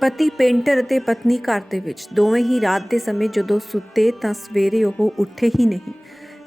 ਪਤੀ ਪੇਂਟਰ ਅਤੇ ਪਤਨੀ ਘਰ ਦੇ ਵਿੱਚ। ਦੋਵੇਂ ਹੀ ਰਾਤ ਦੇ ਸਮੇਂ ਜਦੋਂ ਸੁੱਤੇ ਤਾਂ ਸਵੇਰੇ ਉਹ ਉੱਠੇ ਹੀ ਨਹੀਂ।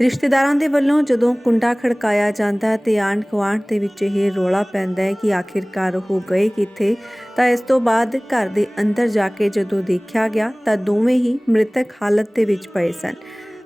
ਰਿਸ਼ਤੇਦਾਰਾਂ ਦੇ ਵੱਲੋਂ ਜਦੋਂ ਕੁੰਡਾ ਖੜਕਾਇਆ ਜਾਂਦਾ ਤੇ ਆਂਢ ਗੁਆਂਢ ਦੇ ਵਿੱਚ ਇਹ ਰੋਲਾ ਪੈਂਦਾ ਹੈ ਕਿ ਆਖਿਰਕਾਰ ਉਹ ਗਏ ਕਿੱਥੇ, ਤਾਂ ਇਸ ਤੋਂ ਬਾਅਦ ਘਰ ਦੇ ਅੰਦਰ ਜਾ ਕੇ ਜਦੋਂ ਦੇਖਿਆ ਗਿਆ ਤਾਂ ਦੋਵੇਂ ਹੀ ਮ੍ਰਿਤਕ ਹਾਲਤ ਦੇ ਵਿੱਚ ਪਏ ਸਨ।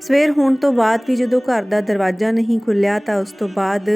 ਸਵੇਰ ਹੋਣ ਤੋਂ ਬਾਅਦ ਵੀ ਜਦੋਂ ਘਰ ਦਾ ਦਰਵਾਜ਼ਾ ਨਹੀਂ ਖੁੱਲਿਆ ਤਾਂ ਉਸ ਤੋਂ ਬਾਅਦ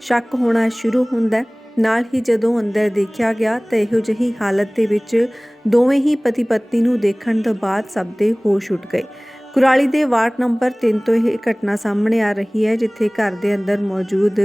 ਸ਼ੱਕ ਹੋਣਾ ਸ਼ੁਰੂ ਹੁੰਦਾ ਹੈ। ਨਾਲ ਹੀ ਜਦੋਂ ਅੰਦਰ ਦੇਖਿਆ ਗਿਆ ਤਾਂ ਇਹੋ ਜਿਹੀ ਹਾਲਤ ਦੇ ਵਿੱਚ ਦੋਵੇਂ ਹੀ ਪਤੀ ਪਤਨੀ ਨੂੰ ਦੇਖਣ ਤੋਂ ਬਾਅਦ ਸਭ ਦੇ ਹੋਸ਼ ਉੱਡ ਗਏ। ਕੁਰਾਲੀ ਦੇ ਵਾਰਡ ਨੰਬਰ 3 ਤੋਂ ਇਹ ਘਟਨਾ ਸਾਹਮਣੇ ਆ ਰਹੀ ਹੈ, ਜਿੱਥੇ ਘਰ ਦੇ ਅੰਦਰ ਮੌਜੂਦ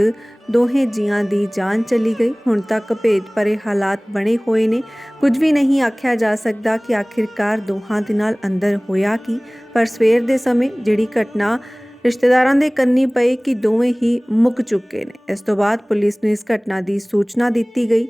ਦੋਹੇ ਜੀਆਂ ਦੀ ਜਾਨ ਚਲੀ ਗਈ। ਹੁਣ ਤੱਕ ਭੇਦ ਭਰੇ ਹਾਲਾਤ ਬਣੇ ਹੋਏ ਨੇ। ਕੁਝ ਵੀ ਨਹੀਂ ਆਖਿਆ ਜਾ ਸਕਦਾ ਕਿ ਆਖਿਰਕਾਰ ਦੋਹਾਂ ਦੇ ਨਾਲ ਅੰਦਰ ਹੋਇਆ ਕੀ, ਪਰ ਸਵੇਰ ਦੇ ਸਮੇਂ ਜਿਹੜੀ ਘਟਨਾ ਰਿਸ਼ਤੇਦਾਰਾਂ ਦੇ ਕੰਨੀ ਪਈ ਕਿ ਦੋਵੇਂ ਹੀ ਮੁੱਕ ਚੁੱਕੇ ਨੇ। ਇਸ ਤੋਂ ਬਾਅਦ ਪੁਲਿਸ ਨੂੰ ਇਸ ਘਟਨਾ ਦੀ ਸੂਚਨਾ ਦਿੱਤੀ ਗਈ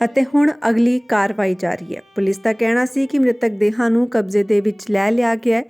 ਅਤੇ ਹੁਣ ਅਗਲੀ ਕਾਰਵਾਈ ਜਾਰੀ ਹੈ। ਪੁਲਿਸ ਦਾ ਕਹਿਣਾ ਸੀ ਕਿ ਮ੍ਰਿਤਕ ਦੇਹਾਂ ਨੂੰ ਕਬਜ਼ੇ ਦੇ ਵਿੱਚ ਲੈ ਲਿਆ ਗਿਆ ਹੈ।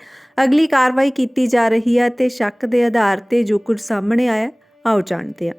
ਅਗਲੀ ਕਾਰਵਾਈ ਕੀਤੀ ਜਾ ਰਹੀ ਹੈ ਤੇ ਸ਼ੱਕ ਦੇ ਆਧਾਰ ਤੇ ਜੋ ਕੁਝ ਸਾਹਮਣੇ ਆਇਆ, ਆਓ ਜਾਣਦੇ ਹਾਂ।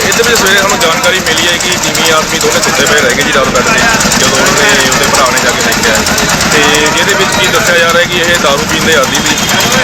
ਇਹਦੇ ਵਿੱਚ ਸਵੇਰੇ ਸਾਨੂੰ ਜਾਣਕਾਰੀ ਮਿਲੀ ਹੈ ਕਿ ਜਿਵੇਂ ਆਦਮੀ ਦੋਨੇ ਸੁੱਤੇ ਪਏ ਰਹਿ ਗਏ ਜੀ ਰਾਤ ਬੈੱਡ ਤੇ ਜਦੋਂ ਉਹਨਾਂ ਉਹਦੇ ਭਰਾ ਨੇ ਜਾ ਕੇ ਇਹਦੇ ਵਿੱਚ ਕੀ ਦੱਸਿਆ ਜਾ ਰਿਹਾ ਕਿ ਇਹ दारू ਪੀਂਦੇ ਆਦੀ ਸੀ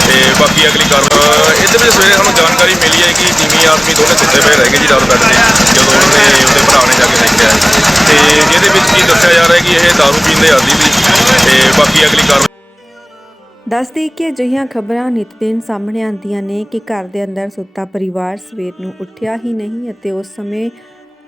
ਤੇ ਬਾਕੀ ਅਗਲੀ ਕਾਰਵਾਈ ਇਹਦੇ ਵਿੱਚ ਸਵੇਰੇ ਸਾਨੂੰ ਜਾਣਕਾਰੀ ਮਿਲੀ ਹੈ ਕਿ ਜਿਵੇਂ ਆਦਮੀ ਦੋਨੇ ਸੁੱਤੇ ਪਏ ਰਹਿ ਗਏ ਜੀ ਰਾਤ ਬੈੱਡ ਤੇ ਜਦੋਂ ਉਹਨਾਂ ਨੇ ਉਹਦੇ ਭਰਾ ਨੇ ਜਾ ਕੇ ਦੇਖਿਆ ਤੇ ਇਹਦੇ ਵਿੱਚ ਕੀ ਦੱਸਿਆ ਜਾ ਰਿਹਾ ਕਿ ਇਹ दारू ਪੀਂਦੇ ਆਦੀ ਸੀ ਤੇ ਬਾਕੀ ਅਗਲੀ ਕਾਰਵਾਈ ਦੱਸ ਦੇਈਏ ਕਿ ਅਜਿਹੀਆਂ ਖਬਰਾਂ ਨਿਤ ਦਿਨ ਸਾਹਮਣੇ ਆਉਂਦੀਆਂ ਨੇ ਕਿ ਘਰ ਦੇ ਅੰਦਰ ਸੁੱਤਾ ਪਰਿਵਾਰ ਸਵੇਰ ਨੂੰ ਉੱਠਿਆ ਹੀ ਨਹੀਂ ਅਤੇ ਉਸ ਸਮੇਂ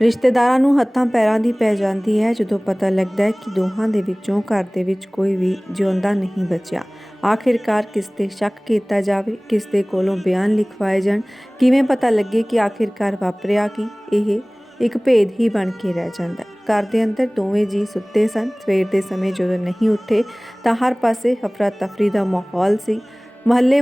ਰਿਸ਼ਤੇਦਾਰਾਂ ਨੂੰ ਹੱਥਾਂ ਪੈਰਾਂ ਦੀ ਪੈ ਜਾਂਦੀ ਹੈ ਜਦੋਂ ਪਤਾ ਲੱਗਦਾ ਹੈ ਕਿ ਦੋਹਾਂ ਦੇ ਵਿੱਚੋਂ ਘਰ ਦੇ ਵਿੱਚ ਕੋਈ ਵੀ ਜਿਉਂਦਾ ਨਹੀਂ ਬਚਿਆ। ਆਖਿਰਕਾਰ ਕਿਸ ਤੇ ਸ਼ੱਕ ਕੀਤਾ ਜਾਵੇ, ਕਿਸ ਦੇ ਕੋਲੋਂ ਬਿਆਨ ਲਿਖਵਾਏ ਜਾਣ, ਕਿਵੇਂ ਪਤਾ ਲੱਗੇ ਕਿ ਆਖਿਰਕਾਰ ਵਾਪਰਿਆ ਕੀ, ਇਹ ਇੱਕ ਭੇਦ ਹੀ ਬਣ ਕੇ ਰਹਿ ਜਾਂਦਾ ਘਰ ਦੇ ਅੰਦਰ ਦੋਵੇਂ ਜੀ ਸੁੱਤੇ ਸਨ। ਸਵੇਰ ਦੇ ਸਮੇਂ ਜਦੋਂ ਨਹੀਂ ਉੱਠੇ, ਤਾਂ ਹਰ ਪਾਸੇ ਹਫਰਾ ਤਫਰੀ ਦਾ ਮਾਹੌਲ ਸੀ। ਮਹੱਲੇ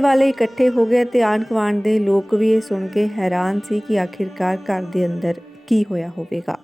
ਵਾਲੇ ਇਕੱਠੇ ਹੋ ਗਏ ਤੇ ਆਂਢ ਗੁਆਂਢ ਦੇ ਲੋਕ ਵੀ ਇਹ ਸੁਣ ਕੇ ਹੈਰਾਨ ਸੀ ਕਿ ਆਖਿਰਕਾਰ ਘਰ ਦੇ ਅੰਦਰ ਕੀ ਹੋਇਆ ਹੋਵੇਗਾ?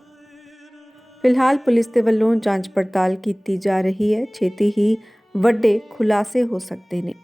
ਫਿਲਹਾਲ ਪੁਲਿਸ ਦੇ ਵੱਲੋਂ ਜਾਂਚ ਪੜਤਾਲ ਕੀਤੀ ਜਾ ਰਹੀ ਹੈ। ਛੇਤੀ ਹੀ ਵੱਡੇ ਖੁਲਾਸੇ ਹੋ ਸਕਦੇ ਨੇ।